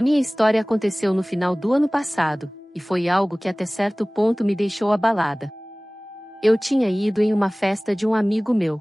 A minha história aconteceu no final do ano passado, e foi algo que até certo ponto me deixou abalada. Eu tinha ido em uma festa de um amigo meu.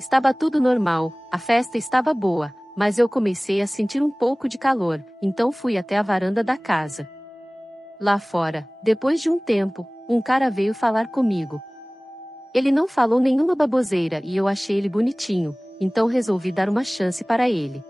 Estava tudo normal, a festa estava boa, mas eu comecei a sentir um pouco de calor, então fui até a varanda da casa. Lá fora, depois de um tempo, um cara veio falar comigo. Ele não falou nenhuma baboseira e eu achei ele bonitinho, então resolvi dar uma chance para ele.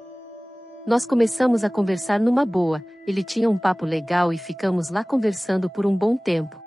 Nós começamos a conversar numa boa, ele tinha um papo legal e ficamos lá conversando por um bom tempo.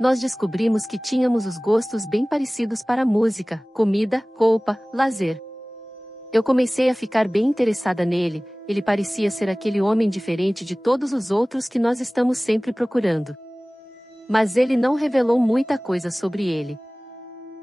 Nós descobrimos que tínhamos os gostos bem parecidos para música, comida, roupa, lazer. Eu comecei a ficar bem interessada nele, ele parecia ser aquele homem diferente de todos os outros que nós estamos sempre procurando. Mas ele não revelou muita coisa sobre ele.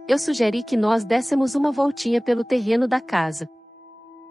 Eu sugeri que nós dessemos uma voltinha pelo terreno da casa.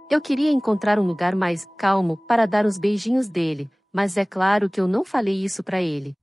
Eu queria encontrar um lugar mais calmo para dar os beijinhos dele, mas é claro que eu não falei isso para ele.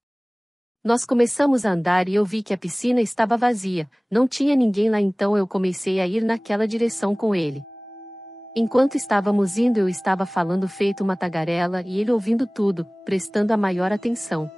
Nós começamos a andar e eu vi que a piscina estava vazia, não tinha ninguém lá então eu comecei a ir naquela direção com ele. Enquanto estávamos indo eu estava falando feito uma tagarela e ele ouvindo tudo, prestando a maior atenção.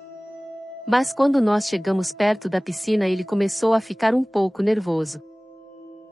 Mas quando nós chegamos perto da piscina ele começou a ficar um pouco nervoso.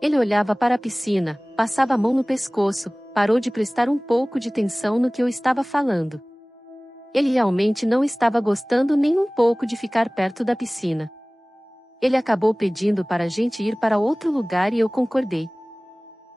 Ele olhava para a piscina, passava a mão no pescoço, parou de prestar um pouco de atenção no que eu estava falando. Ele realmente não estava gostando nem um pouco de ficar perto da piscina. Ele acabou pedindo para a gente ir para outro lugar e eu concordei.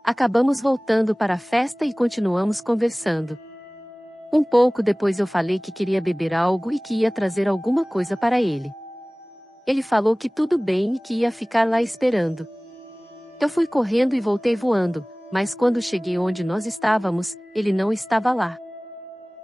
Acabamos voltando para a festa e continuamos conversando. Um pouco depois eu falei que queria beber algo e que ia trazer alguma coisa para ele. Ele falou que tudo bem e que ia ficar lá esperando. Eu fui correndo e voltei voando, mas quando cheguei onde nós estávamos, ele não estava lá.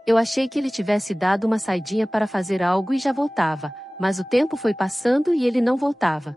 Eu achei que ele tivesse dado uma saidinha para fazer algo e já voltava, mas o tempo foi passando e ele não voltava.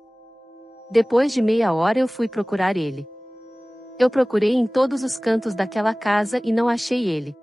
Depois de meia hora eu fui procurar ele. Eu procurei em todos os cantos daquela casa e não achei ele.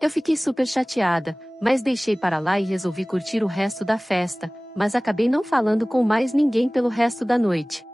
Eu fiquei super chateada, mas deixei para lá e resolvi curtir o resto da festa, mas acabei não falando com mais ninguém pelo resto da noite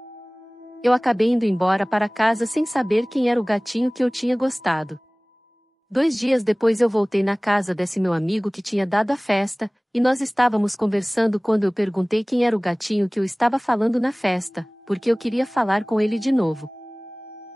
eu acabei indo embora para casa sem saber quem era o gatinho que eu tinha gostado. Dois dias depois eu voltei na casa desse meu amigo que tinha dado a festa, e nós estávamos conversando quando eu perguntei quem era o gatinho que eu estava falando na festa, porque eu queria falar com ele de novo.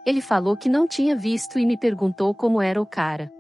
Ele falou que não tinha visto e me perguntou como era o cara.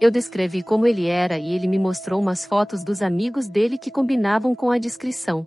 Eu descrevi como ele era e ele me mostrou umas fotos dos amigos dele que combinavam com a descrição.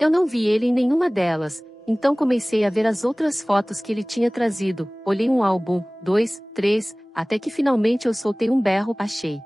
Eu não vi ele em nenhuma delas, então comecei a ver as outras fotos que ele tinha trazido, olhei um álbum, dois, três, até que finalmente eu soltei um berro, achei.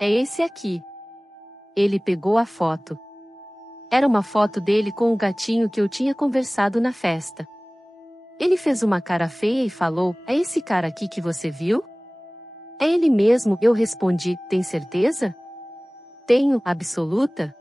É esse aqui. Ele pegou a foto. Era uma foto dele com o gatinho que eu tinha conversado na festa. Ele fez uma cara feia e falou: É esse cara aqui que você viu? É ele mesmo, eu respondi: Tem certeza? Tenho, absoluta?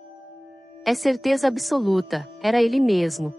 É certeza absoluta, era ele mesmo.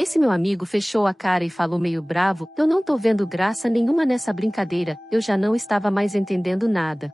Esse meu amigo fechou a cara e falou meio bravo: Eu não tô vendo graça nenhuma nessa brincadeira, eu já não estava mais entendendo nada.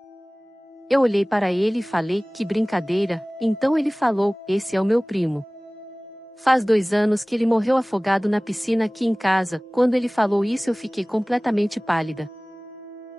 Eu olhei para ele e falei: Que brincadeira? Então ele falou: Esse é o meu primo. Faz dois anos que ele morreu afogado na piscina aqui em casa, quando ele falou isso eu fiquei completamente pálida.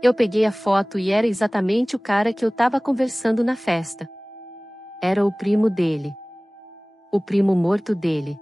Eu peguei a foto e era exatamente o cara que eu estava conversando na festa. Era o primo dele. O primo morto dele.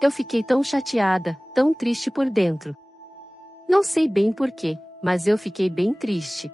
Eu fiquei tão chateada, tão triste por dentro. Não sei bem porquê, mas eu fiquei bem triste.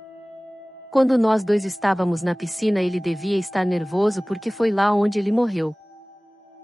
Quando nós dois estávamos na piscina, ele devia estar nervoso porque foi lá onde ele morreu.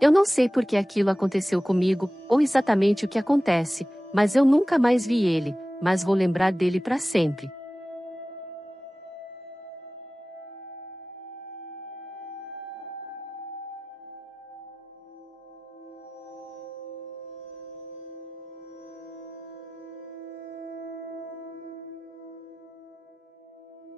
Eu não sei por que aquilo aconteceu comigo, ou exatamente o que acontece, mas eu nunca mais vi ele, mas vou lembrar dele para sempre.